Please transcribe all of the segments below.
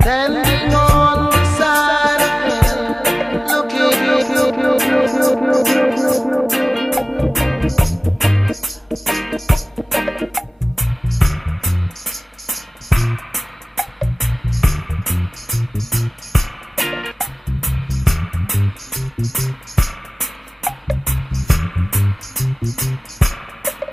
Standing on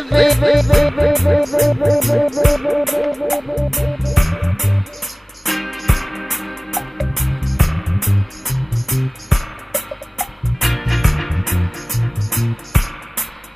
Now, now, now, now, now, now, now, now, now, Now,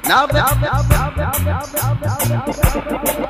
Now, now, now, now, now, now, now, now,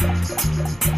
Thank you.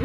I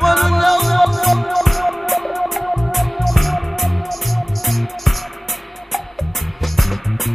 wanna know.